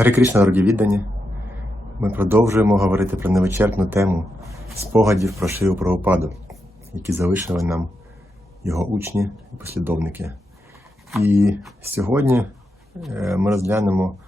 Гарі Кришна, дорогі віддані. Ми продовжуємо говорити про невичерпну тему спогадів про Шию Правопаду, які залишили нам його учні і послідовники. І сьогодні е, ми розглянемо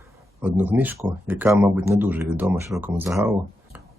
одну книжку, яка, мабуть, не дуже відома широкому загалу.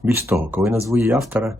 Більш того, коли назву її автора,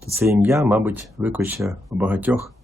то це ім'я, мабуть, викличе у багатьох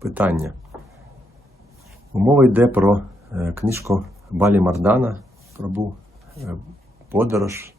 питання. Мова йде про е, книжку Балі Мардана Прабу Подорож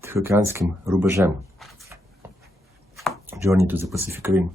Тихоокеанським рубежем. Journey to the Pacific Rim.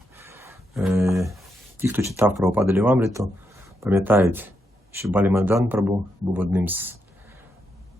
Е, Ті, хто читав про опади Лівамріту, пам'ятають, що Балі Мардан Прабу був одним з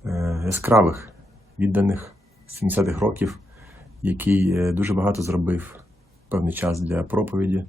е, яскравих відданих 70-х років, який е, дуже багато зробив певний час для проповіді,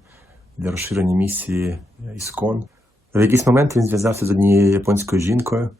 для розширення місії Іскон. В якийсь момент він зв'язався з однією японською жінкою,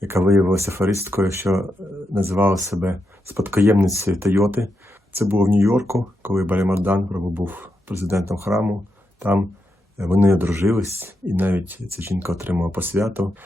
яка виявилася аферисткою, що е, називала себе спадкоємницею Тойоти. Це було в Нью-Йорку, коли Балімардан був президентом храму. Там е, вони одружились, і навіть ця жінка отримала посвяту.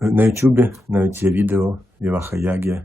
На Ютубі навіть є відео Віваха Ягі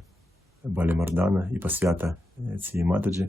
Балі Мардана і посвята е, цієї матаджі.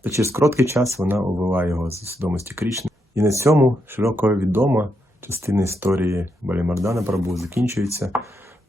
Та через короткий час вона увела його з свідомості Крішни. І на цьому широко відома частина історії Балі Мардана Прабу закінчується.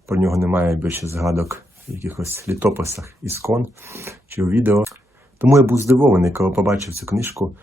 Про нього немає більше згадок в якихось літописах іскон чи у відео. Тому я був здивований, коли побачив цю книжку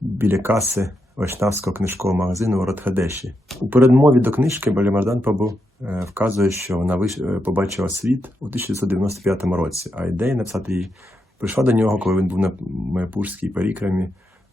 біля каси Вайшнавського книжкового магазину у Радхадеші. У передмові до книжки Балімардан Прабу е, вказує, що вона е, побачила світ у 1995 році, а ідея написати її прийшла до нього, коли він був на Майпурській парікрамі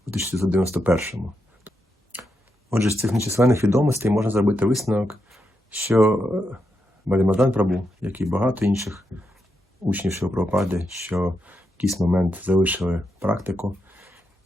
у 1991 Отже, з цих нечисленних відомостей можна зробити висновок, що Балімардан Прабу, як і багато інших учнів Шилпропади, що в якийсь момент залишили практику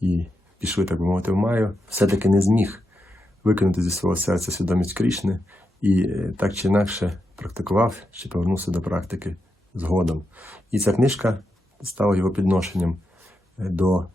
і пішли, так би мовити, в маю, все-таки не зміг викинути зі свого серця свідомість Крішни і е, так чи інакше практикував чи повернувся до практики згодом. І ця книжка стала його підношенням е, до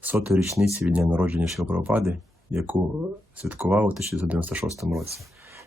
сотої річниці від дня народження Шилпропади, яку святкував у 1996 році.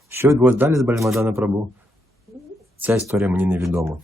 Що відбулося далі з Балімадана Прабу? Ця історія мені невідома.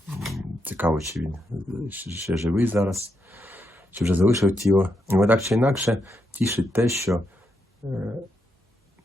Цікаво, чи він ще- живий зараз, чи вже залишив тіло. Але так чи інакше, тішить те, що, е,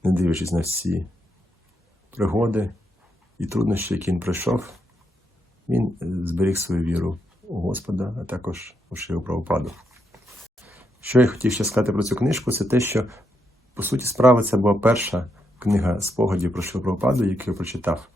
не дивлячись на всі пригоди і труднощі, які він пройшов, він е, зберіг свою віру у Господа, а також у Шиву Правопаду. Що я хотів ще сказати про цю книжку, це те, що, по суті, справи це була перша книга спогадів про Шиву Правопаду, яку я прочитав.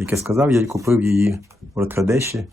Як я сказав, я купив її в Радхадеші,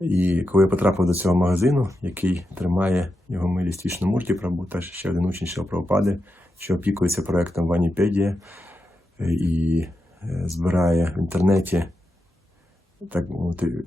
і коли я потрапив до цього магазину, який тримає його милість Вішномурті та ще один учень Шила Правопади, що опікується проектом Ваніпедія і е, збирає в інтернеті так мовити,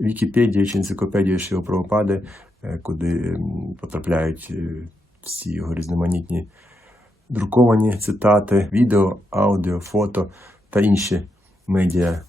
Вікіпедію чи енциклопедію Шила Правопади, е, куди потрапляють е, всі його різноманітні друковані цитати, відео, аудіо, фото та інші медіа.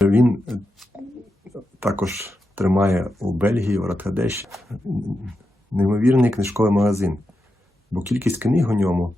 Він е, також тримає у Бельгії, у Радхадеші, неймовірний книжковий магазин. Бо кількість книг у ньому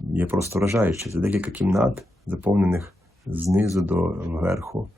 є просто вражаюча. Це декілька кімнат, заповнених знизу до верху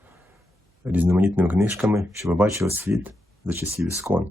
різноманітними книжками, що ви бачили світ за часів іскон.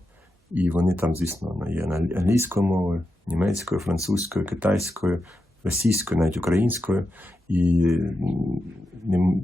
І вони там, звісно, є на англійською мовою, німецькою, французькою, китайською, російською, навіть українською. І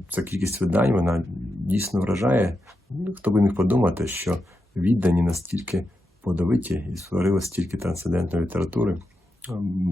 ця кількість видань вона дійсно вражає. Ну, Хто би міг подумати, що віддані настільки подовиті і створили стільки трансцендентної літератури.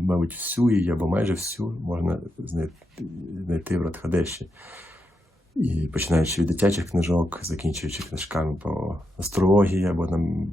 Мабуть, всю її або майже всю можна знайти, в Радхадеші. І починаючи від дитячих книжок, закінчуючи книжками по астрології або там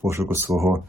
пошуку свого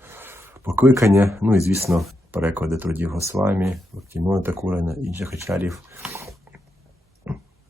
покликання. Ну і, звісно, переклади трудів Госвамі, Кімона Такурана, інших ачарів.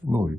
Ну,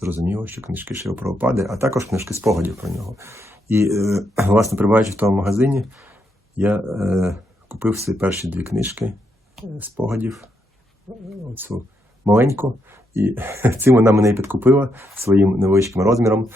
зрозуміло, що книжки Шива Правопади, а також книжки спогадів про нього. І, е, власне, прибуваючи в тому магазині, я е, купив свої перші дві книжки е, спогадів, оцю маленьку. І цим вона мене і підкупила своїм невеличким розміром.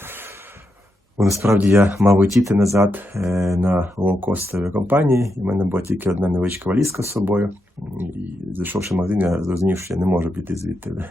Бо насправді я мав летіти назад е, на лоукостові компанії, і в мене була тільки одна невеличка валізка з собою. І зайшовши в магазин, я зрозумів, що я не можу піти звідти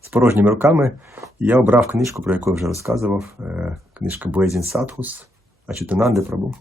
з порожніми руками. Я обрав книжку, про яку я вже розказував. Е, Книжка Блейзін Садхус, Ачутананди Прабу.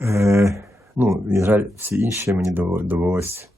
Е, ну, на жаль, всі інші мені довелось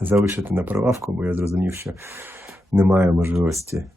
залишити на прилавку, бо я зрозумів, що немає можливості е,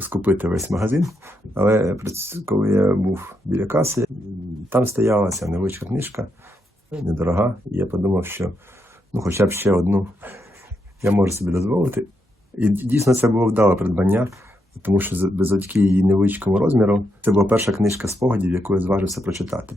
скупити весь магазин. Але коли я був біля каси, там стояла ця невеличка книжка, недорога, і я подумав, що ну, хоча б ще одну я можу собі дозволити. І дійсно це було вдале придбання, тому що за- завдяки її невеличкому розміру це була перша книжка спогадів, яку я зважився прочитати.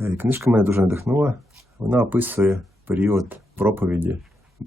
Е, Книжка мене дуже надихнула. Вона описує період проповіді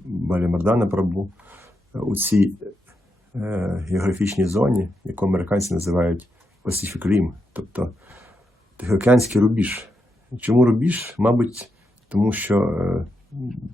Балі Мардана Прабу у цій е, географічній зоні, яку американці називають Pacific Rim, тобто Тихоокеанський рубіж. Чому рубіж? Мабуть, тому що е,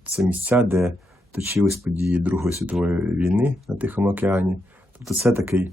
це місця, де точились події Другої світової війни на Тихому океані. Тобто це такий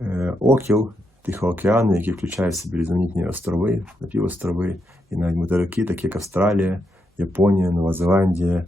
е, окіл Тихого океану, який включає в себе різноманітні острови, напівострови і навіть материки, такі як Австралія, Японія, Нова Зеландія,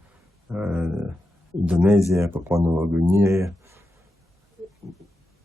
Індонезія, Папуа-Нова Гвінея,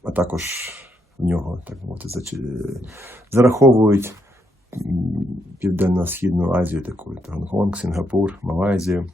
а також в нього, так мовити, зараховують Південно-Східну Азію, таку Гонконг, Сінгапур, Малайзію,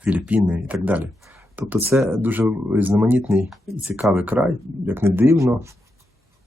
Філіппіни і так далі. Тобто це дуже різноманітний і цікавий край, як не дивно.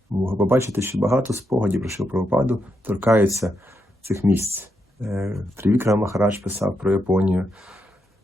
Можу побачити, що багато спогадів про Шилпровопаду торкаються цих місць. Е, Трівікра Махарадж писав про Японію.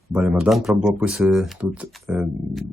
Балімардан описує тут е,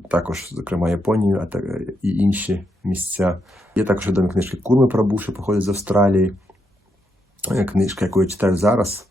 також, зокрема, Японію, а так, і інші місця. Є також відомі книжки Курми Прабу, що походить з Австралії. Е, Книжка, яку я читаю зараз,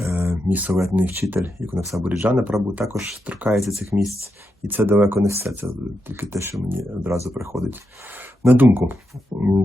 е, мій советний вчитель, яку написав Боріджана Прабу, також торкається цих місць. І це далеко не все. Це тільки те, що мені одразу приходить на думку.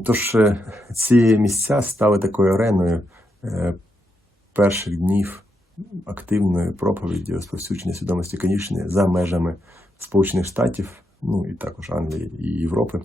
Тож е, ці місця стали такою ареною перших днів активної проповіді розповсюдження свідомості Конічної за межами Сполучених Штатів, ну і також Англії і Європи.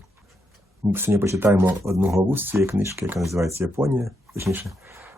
Ми сьогодні почитаємо одну главу з цієї книжки, яка називається Японія, точніше,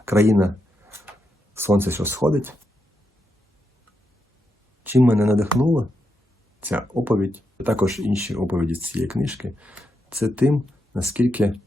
країна Сонце, що сходить. Чим мене надихнуло ця оповідь, а також інші оповіді з цієї книжки, це тим, наскільки е,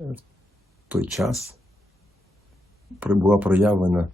в той час була проявлена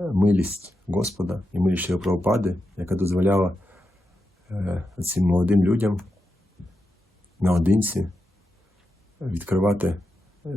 милість Господа і милість його правопади, яка дозволяла е, цим молодим людям наодинці відкривати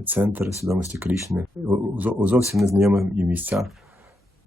центр свідомості Крішни у- у зо- у зовсім незнайомі їм місця,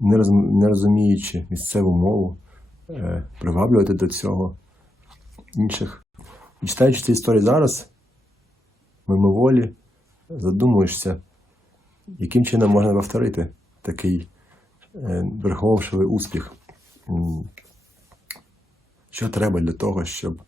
не розуміючи місцеву мову, е, приваблювати до цього інших. І читаючи ці історії зараз, мимоволі задумуєшся, яким чином можна повторити такий е, успіх. Що треба для того, щоб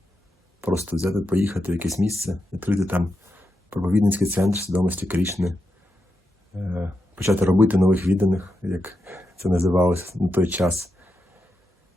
просто взяти, поїхати в якесь місце, відкрити там проповідницький центр свідомості Крішни, е, почати робити нових відданих, як це називалося на той час.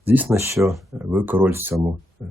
Звісно, що велику роль в цьому е,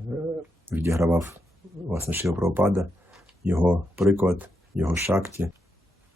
відігравав власне Шива Прабхупада, його приклад, його шакті,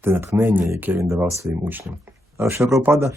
те натхнення, яке він давав своїм учням. Але Шива Прабхупада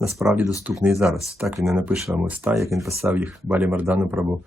насправді доступний і зараз. Так він не напише вам листа, як він писав їх Балі Мардану Прабу.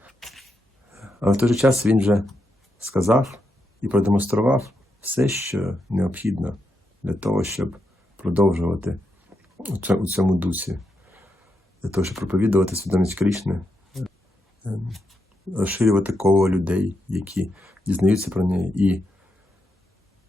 Але в той же час він вже сказав і продемонстрував все, що необхідно для того, щоб продовжувати у цьому- дусі, для того, щоб проповідувати свідомість Крішни, е, розширювати коло людей, які дізнаються про неї, і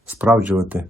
справджувати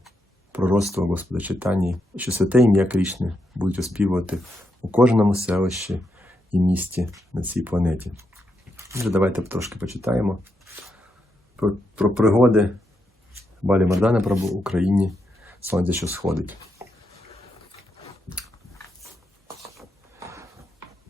пророцтво Господа читанні, що святе ім'я Крішни будуть оспівувати у кожному селищі і місті на цій планеті. Вже давайте трошки почитаємо про, про пригоди Балі Мардана в Україні сонце, що сходить.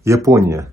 Японія.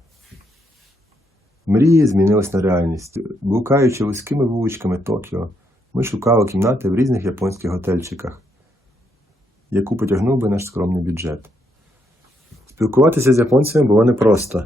Мрії змінились на реальність. Блукаючи вузькими вуличками Токіо, ми шукали кімнати в різних японських готельчиках, яку потягнув би наш скромний бюджет. Спілкуватися з японцями було непросто,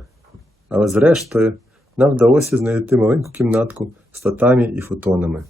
але зрештою нам вдалося знайти маленьку кімнатку з татамі і фотонами.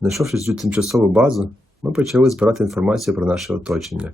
Знайшовши цю тимчасову базу, ми почали збирати інформацію про наше оточення.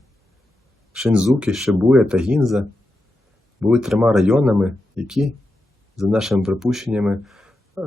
Шинзуки, Шибуя та Гінза були трьома районами, які, за нашими припущеннями,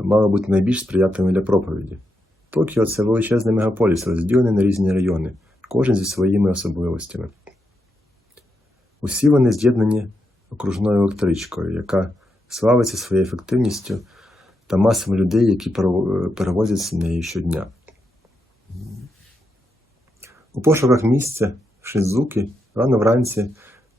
мали бути найбільш сприятливими для проповіді. Токіо це величезний мегаполіс, розділений на різні райони, кожен зі своїми особливостями. Усі вони з'єднані окружною електричкою, яка славиться своєю ефективністю та масами людей, які перево- перевозяться нею щодня. У пошуках місця в Шинзукі рано вранці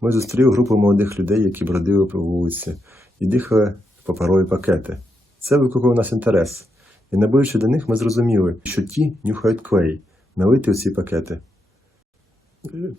ми зустріли групу молодих людей, які бродили по вулиці і дихали паперові пакети. Це викликало нас інтерес. І набивши до них, ми зрозуміли, що ті нюхають клей, налити у ці пакети.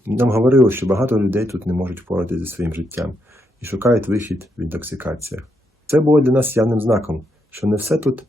Нам говорили, що багато людей тут не можуть впоратися зі своїм життям і шукають вихід в інтоксикаціях. Це було для нас явним знаком, що не все тут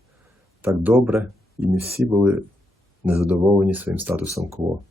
так добре, і не всі були незадоволені своїм статусом кво.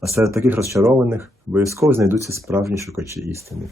А серед таких розчарованих обов'язково знайдуться справжні шукачі істини.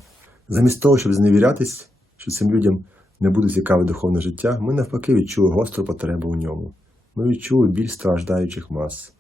Замість того, щоб зневірятись, що цим людям не буде цікаве духовне життя, ми навпаки відчули гостру потребу у ньому. Ми відчули біль страждаючих мас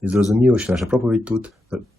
і зрозуміли, що наша проповідь тут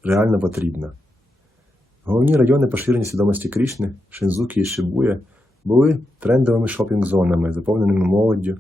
реально потрібна. Головні райони поширення свідомості Крішни, Шинзукі і Шибуя були трендовими шопінг-зонами, заповненими молоддю,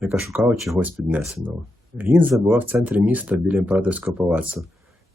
яка шукала чогось піднесеного. Гінза була в центрі міста біля імператорського палацу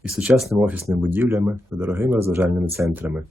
із сучасними офісними будівлями та дорогими розважальними центрами.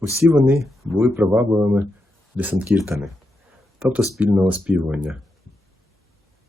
Усі вони були привабливими для санкіртани, тобто спільного співування.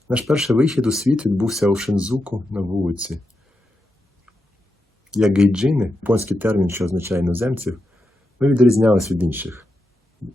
Наш перший вихід у світ відбувся у Шинзуку на вулиці. Як гейджини, японський термін, що означає іноземців, ми відрізнялися від інших.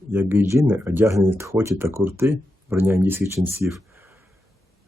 Як гейджини, одягнені тхоті та курти, броня індійських ченців,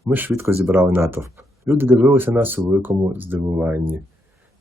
ми швидко зібрали натовп. Люди дивилися нас у великому здивуванні.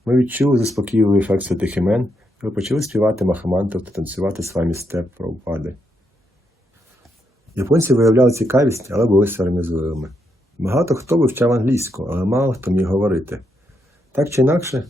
Ми відчули заспокійливий ефект святих імен і почали співати махамантов та танцювати з вами степ Прабхупади. Японці виявляли цікавість, але були сором'язливими. Багато хто вивчав англійську, але мало хто міг говорити. Так чи інакше,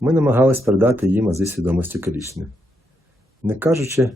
ми намагались передати їм ази свідомості Крішни. Не кажучи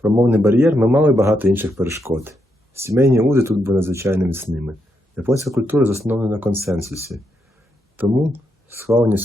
про мовний бар'єр, ми мали багато інших перешкод. Сімейні узи тут були надзвичайно міцними. Японська культура заснована на консенсусі. Тому схвалення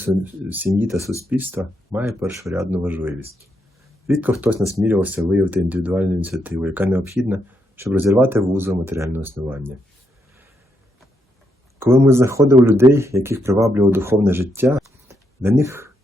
сім'ї та суспільства має першорядну важливість. Рідко хтось насмілювався виявити індивідуальну ініціативу, яка необхідна, щоб розірвати вузол матеріального існування. Коли ми знаходили людей, яких приваблювало духовне життя, для них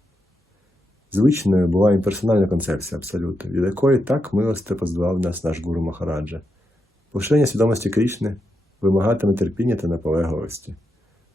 звичною була імперсональна концепція абсолюту, від якої так милости позбавив нас наш гуру Махараджа. Поширення свідомості Крішни вимагатиме терпіння та наполегливості.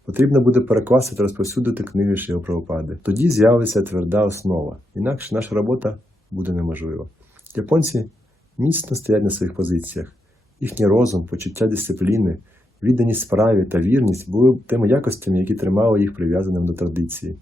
Потрібно буде перекласти та розповсюдити книги Шіо Прабхупади. Тоді з'явиться тверда основа, інакше наша робота буде неможлива. Японці міцно стоять на своїх позиціях. Їхній розум, почуття дисципліни, відданість справі та вірність були тими якостями, які тримали їх прив'язаним до традиції.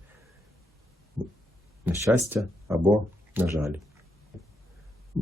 На щастя або на жаль.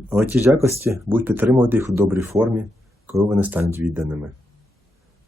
Але ті ж якості будуть підтримувати їх у добрій формі, коли вони стануть відданими.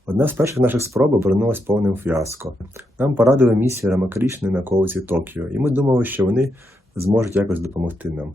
Одна з перших наших спроб обернулась повним фіаско. Нам порадили місії Рамакрішни на околиці Токіо, і ми думали, що вони зможуть якось допомогти нам.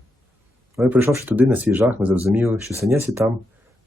Але прийшовши туди на свій жах, ми зрозуміли, що санясі там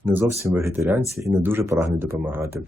не зовсім вегетаріанці і не дуже прагнуть допомагати.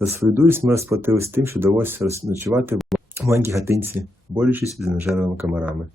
За свою дурість ми розплатились тим, що довелося ночувати в маленькій гатинці, борючись з нежеревими комарами.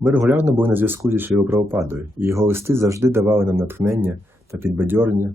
Ми регулярно були на зв'язку зі Шріло Прабхупадою, і його листи завжди давали нам натхнення та підбадьорення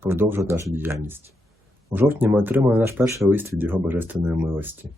продовжувати нашу діяльність. У жовтні ми отримали наш перший лист від його божественної милості.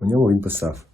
У ньому він писав: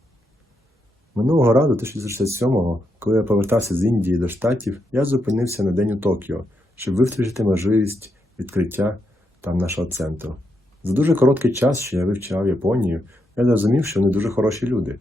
Минулого разу, 1967-го, коли я повертався з Індії до Штатів, я зупинився на день у Токіо, щоб вивчити можливість відкриття там нашого центру. За дуже короткий час, що я вивчав Японію, я зрозумів, що вони дуже хороші люди.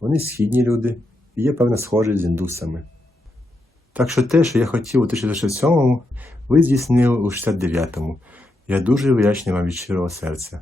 Вони східні люди і є певна схожість з індусами. Так що те, що я хотів у 1967-му, ви здійснили у 69-му. Я дуже вдячний вам від щирого серця.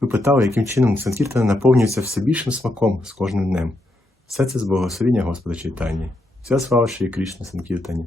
Ви питали, яким чином Санкіртана наповнюється все більшим смаком з кожним днем. Все це з благословіння Господа Чайтані. Вся слава Шрі Крішна Санкіртані.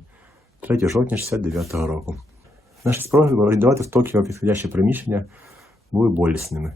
3 жовтня 69-го року. Наші спроби орендувати в Токіо підходяще приміщення були болісними.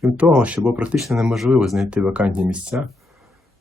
Крім того, що було практично неможливо знайти вакантні місця,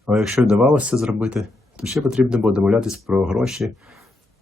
але якщо вдавалося це зробити, то ще потрібно було домовлятись про гроші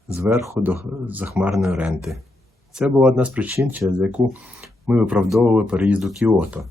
зверху до захмарної ренти. Це була одна з причин, через яку ми виправдовували переїзд до Кіото.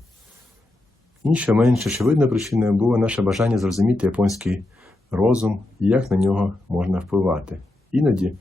Інша менш очевидна причиною було наше бажання зрозуміти японський розум і як на нього можна впливати. Іноді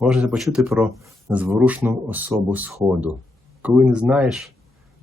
можна почути про незворушну особу Сходу. Коли не знаєш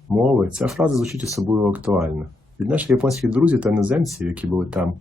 мови, ця фраза звучить особливо актуально. Від наших японських друзів та іноземців, які були там,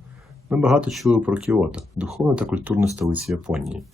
ми багато чули про Кіото, духовну та культурну столицю Японії.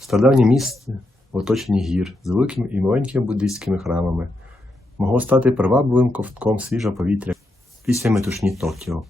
Стародавнє місце в оточенні гір з великими і маленькими буддийськими храмами могло стати привабливим ковтком свіжого повітря після метушні Токіо.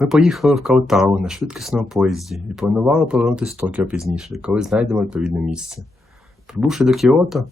Ми поїхали в Каутау на швидкісному поїзді і планували повернутися в Токіо пізніше, коли знайдемо відповідне місце. Прибувши до Кіото,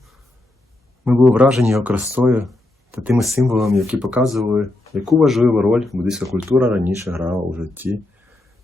ми були вражені його красою та тими символами, які показували, яку важливу роль буддийська культура раніше грала у житті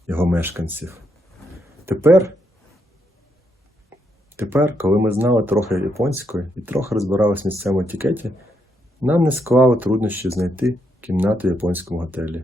його мешканців. Тепер, тепер, коли ми знали трохи японської і трохи розбиралися в місцевому етикеті, нам не склало труднощі знайти кімнату в японському готелі.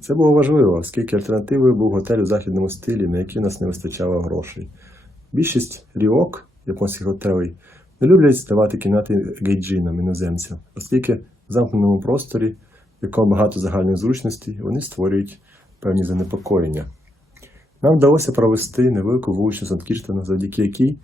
Це було важливо, оскільки альтернативою був готель у західному стилі, на який у нас не вистачало грошей. Більшість ріок японських готелей не люблять здавати кімнати гейджинам іноземцям, оскільки в замкненому просторі, в якому багато загальних зручностей, вони створюють певні занепокоєння. Нам вдалося провести невелику вуличну Санкіртона, завдяки якій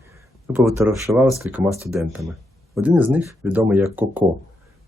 ми повитарошували з кількома студентами. Один із них, відомий як Коко,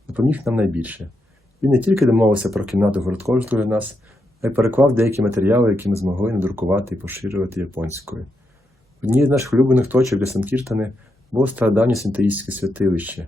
допоміг нам найбільше. Він не тільки домовився про кімнату гуртожитку для нас, а й переклав деякі матеріали, які ми змогли надрукувати і поширювати японською. Однією з наших улюблених точок для Санкіртани було стародавнє синтеїстське святилище,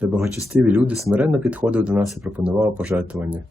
де благочестиві люди смиренно підходили до нас і пропонували пожертвування,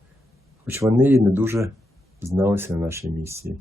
хоч вони і не дуже зналися на нашій місії.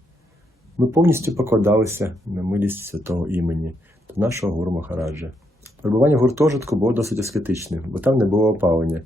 Ми повністю покладалися на милість святого імені та нашого гуру Махараджа. Перебування в гуртожитку було досить аскетичним, бо там не було опалення,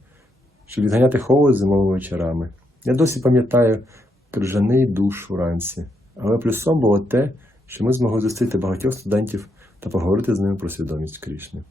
щоб відганяти холод зимовими вечорами. Я досі пам'ятаю крижаний душ уранці, але плюсом було те, що ми змогли зустріти багатьох студентів та поговорити з ними про свідомість Крішни.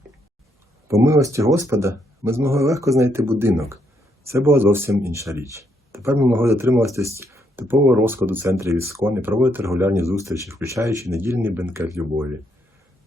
По милості Господа ми змогли легко знайти будинок. Це була зовсім інша річ. Тепер ми могли дотримуватись типового розкладу центрів Іскон і проводити регулярні зустрічі, включаючи недільний бенкет любові.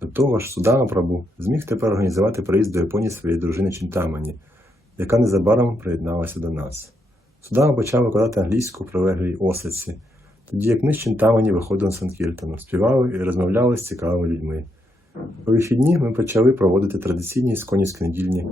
До того ж, Судама Прабу зміг тепер організувати приїзд до Японії своєї дружини Чінтамані, яка незабаром приєдналася до нас. Судама почав викладати англійську в прилеглій осиці, тоді як ми з Чінтамані виходили на Санкіртану, співали і розмовляли з цікавими людьми. У вихідні ми почали проводити традиційні ісконівські недільні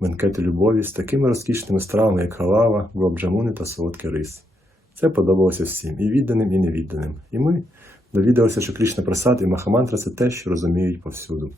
бенкети любові з такими розкішними стравами, як халава, гуабджамуни та солодкий рис. Це подобалося всім, і відданим, і невідданим. І ми довідалися, що Крішна Прасад і Махамантра це те, що розуміють повсюду.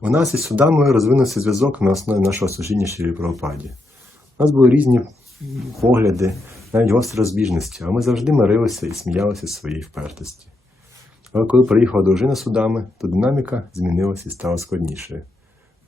У нас із судами розвинувся зв'язок на основі нашого служіння Шрі Прабхупаді. У нас були різні погляди, навіть гострі розбіжності, а ми завжди мирилися і сміялися з своєї впертості. Але коли приїхала дружина судами, то динаміка змінилася і стала складнішою.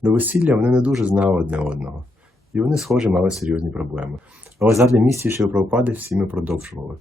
До весілля вони не дуже знали одне одного, і вони, схоже, мали серйозні проблеми. Але задля місії Шрі Прабхупади всі ми продовжували.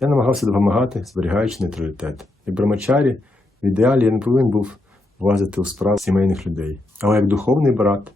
Я намагався допомагати, зберігаючи нейтралітет. Як брамачарі, в ідеалі я не повинен був влазити у справи сімейних людей. Але як духовний брат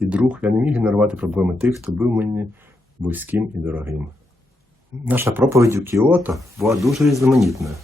і друг я не міг ігнорувати проблеми тих, хто був мені близьким і дорогим. Наша проповідь у Кіото була дуже різноманітною.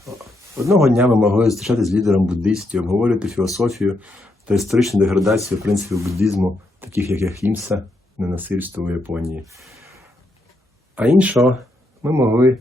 Одного дня ми могли зустрічатися з лідером буддистів, обговорювати філософію та історичну деградацію принципів буддизму, таких як Ахімса, ненасильство у Японії. А іншого ми могли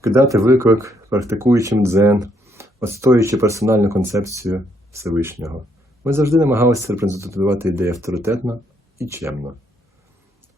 кидати виклик практикуючим дзен, отстоюючи персональну концепцію Всевишнього. Ми завжди намагалися репрезентувати ідеї авторитетно і чемно.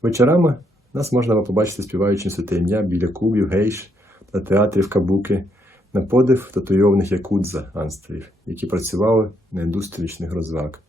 Вечорами нас можна було побачити співаючим святе ім'я біля клубів, гейш та театрів кабуки на подив татуйованих якудза анстрів, які працювали на індустрічних розваг.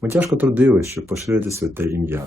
Ми тяжко трудились, щоб поширити святе ім'я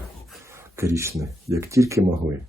Крішни, як тільки могли.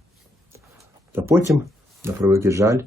Та потім, на превеликий жаль,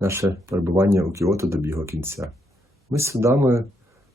наше перебування у Кіото добігло кінця. Ми з судамою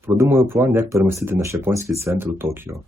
продумали план, як перемістити наш японський центр у Токіо.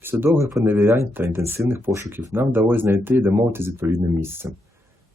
Після довгих поневірянь та інтенсивних пошуків нам вдалося знайти і домовитися з відповідним місцем.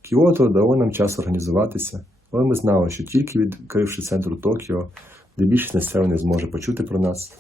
Кіото дало нам час організуватися, але ми знали, що тільки відкривши центр у Токіо, де більшість населення зможе почути про нас,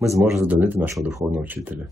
ми зможемо задовольнити нашого духовного вчителя.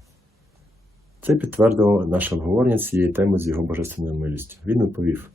Це підтвердило наше обговорення цієї теми з його божественною милістю. Він відповів: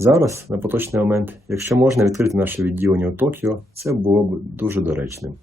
Зараз, на поточний момент, якщо можна відкрити наше відділення у Токіо, це було б дуже доречним.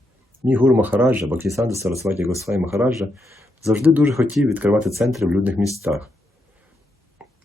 Мій гуру Махараджа, Бактісанта Сарасваті Госвай Махараджа завжди дуже хотів відкривати центри в людних місцях.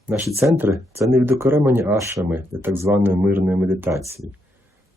Наші центри це не відокремлені ашрами для так званої мирної медитації.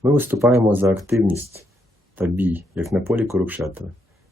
Ми виступаємо за активність та бій, як на полі Курукшетра.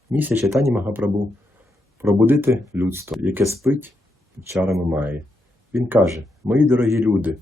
Місія читання Магапрабу пробудити людство, яке спить під чарами Маї. Він каже: Мої дорогі люди,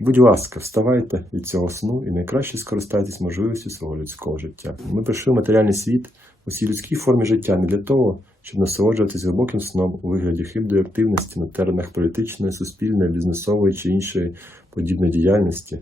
будь ласка, вставайте від цього сну і найкраще скористайтесь можливістю свого людського життя. Ми прийшли в матеріальний світ у цій людській формі життя не для того, щоб насолоджуватись глибоким сном у вигляді хибної активності на теренах політичної, суспільної, бізнесової чи іншої подібної діяльності,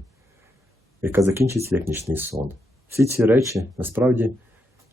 яка закінчиться як нічний сон. Всі ці речі насправді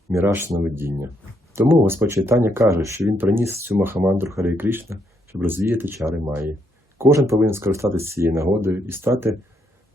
міраж сновидіння. Тому Господь Чайтання каже, що він приніс цю махамандру Харі Кришна, щоб розвіяти чари Майї. Кожен повинен скористатися цією нагодою і стати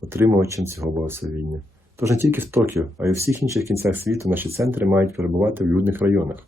отримувачем цього благословіння. Тож не тільки в Токіо, а й у всіх інших кінцях світу наші центри мають перебувати в людних районах.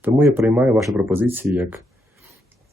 Тому я приймаю ваші пропозиції як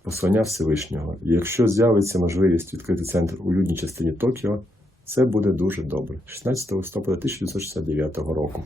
послання Всевишнього. І якщо з'явиться можливість відкрити центр у людній частині Токіо, це буде дуже добре. 16 листопада 1969 року.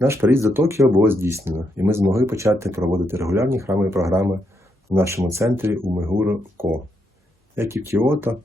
Наш переїзд до Токіо було здійснено, і ми змогли почати проводити регулярні храмові програми в нашому центрі у Мегуро Ко. Як і в Кіото,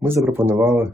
ми запропонували,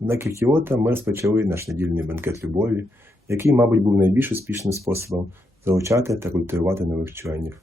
як і в Кіото, ми розпочали наш недільний банкет любові, який, мабуть, був найбільш успішним способом залучати та культивувати нових членів.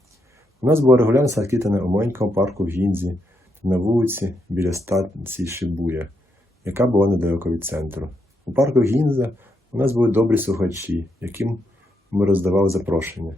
У нас було регулярне санкітане у маленькому парку в Гінзі на вулиці біля станції Шибуя, яка була недалеко від центру. У парку Гінза у нас були добрі слухачі, яким ми роздавали запрошення.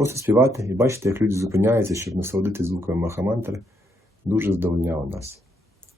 Просто співати і бачити, як люди зупиняються, щоб насолодити звуками махамантри, дуже задовольняло нас.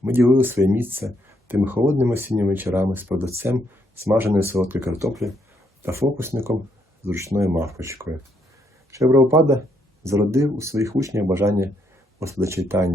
Ми ділили своє місце тими холодними осінніми вечорами з продавцем смаженої солодкої картоплі та фокусником з ручною мавпочкою. Шевроупада зародив у своїх учнях бажання Господа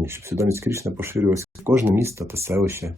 щоб свідомість Крішна поширювалася в кожне місто та селище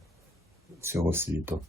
всього світу.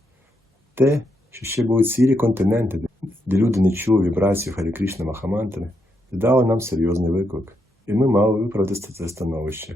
Те, що ще були цілі континенти, де люди не чули вібрацію Харі Крішна Махамантри, дало нам серйозний виклик, і ми мали виправити це становище.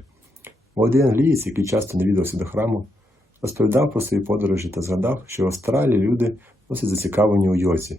Молодий англієць, який часто навідався до храму, розповідав про свої подорожі та згадав, що в Австралії люди досить зацікавлені у йоці.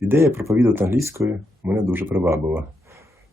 Ідея проповідувати англійською мене дуже привабила.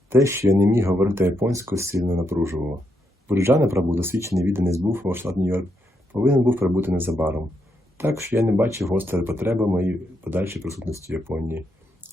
Те, що я не міг говорити японською, сильно напружувало. Бурджана Прабу, досвідчений відданий був у штат Нью-Йорк, повинен був прибути незабаром. Так що я не бачив гострої потреби моїй подальшій присутності в Японії.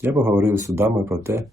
Я поговорив з судами про те,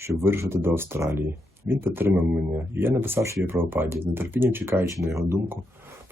щоб вирушити до Австралії. Він підтримав мене, і я написав, що є правопаді, з нетерпінням чекаючи на його думку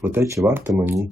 про те, чи варто мені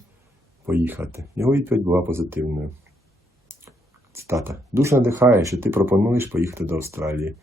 поїхати. Його відповідь була позитивною. Цитата. Дуже надихає, що ти пропонуєш поїхати до Австралії.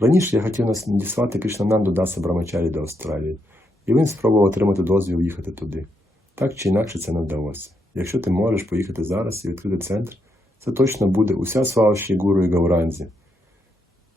Раніше я хотів надіслати Кришнананду Даса Брамачарі до Австралії, і він спробував отримати дозвіл їхати туди. Так чи інакше це не вдалося. Якщо ти можеш поїхати зараз і відкрити центр, це точно буде уся слава ще і Гауранзі.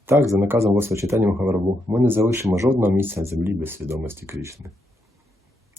Так, за наказом Господа читання Махаврабу, ми не залишимо жодного місця землі без свідомості Кришни.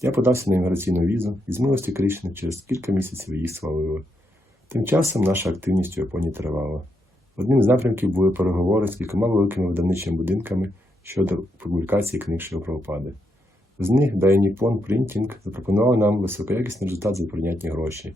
Я подався на імміграційну візу і з милості Кришни через кілька місяців її свалили. Тим часом наша активність у Японії тривала. Одним з напрямків були переговори з кількома великими видавничими будинками щодо публікації книг Шилпровпади. З них Dainippon Printing запропонував нам високоякісний результат за прийнятні гроші.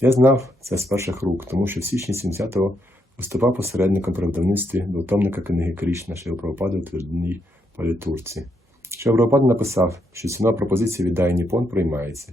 Я знав це з перших рук, тому що в січні 70-го виступав посередником при видавництві двотомника книги Крішна Шилпровпади у твердній політурці. Шилпровпада написав, що ціна пропозиції від Dainippon приймається.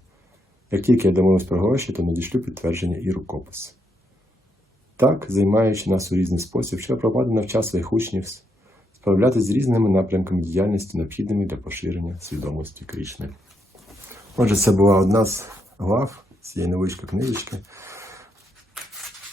Як тільки я домовився про гроші, то надішлю підтвердження і рукопис. Так, займаючи нас у різний спосіб, Прабхупада навчав своїх учнів справлятися з різними напрямками діяльності, необхідними для поширення свідомості Крішни. Отже, це була одна з глав цієї невеличкої книжечки.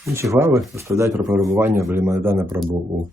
Інші глави розповідають про перебування Блімадана Прабу у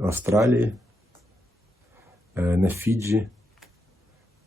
Австралії, е, на Фіджі,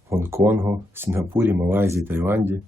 Гонконгу, Сінгапурі, Малайзії, Таїланді.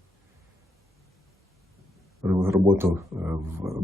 Роботу е, в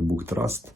Book Trust,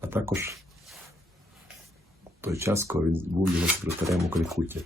а також той час, коли він був його секретарем у Калькутті.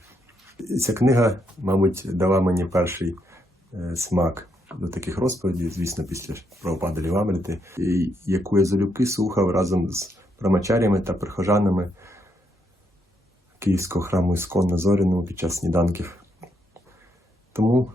Ця книга, мабуть, дала мені перший е, смак до таких розповідей, звісно, після правопаду Лівамрити, яку я залюбки слухав разом з прамачарями та прихожанами Київського храму Іскон на Зоряному під час сніданків Тому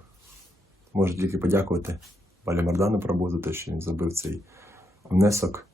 можу тільки подякувати Балі Мардану Прабу за те, що він зробив цей внесок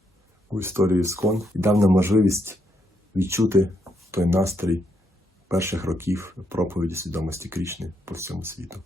у історію Іскон і дав нам можливість відчути той настрій перших років проповіді свідомості Крішни по всьому світу.